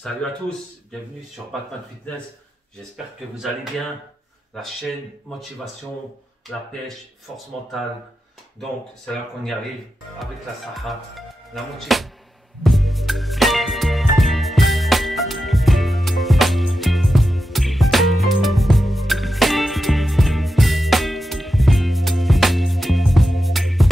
Salut à tous, bienvenue sur Batman Fitness. J'espère que vous allez bien. La chaîne motivation, la pêche, force mentale. Donc, c'est là qu'on y arrive avec la Sahara, la motivation.